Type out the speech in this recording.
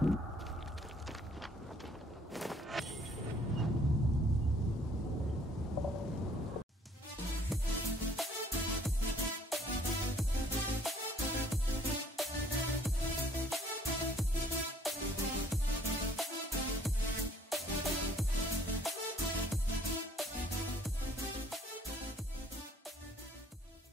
you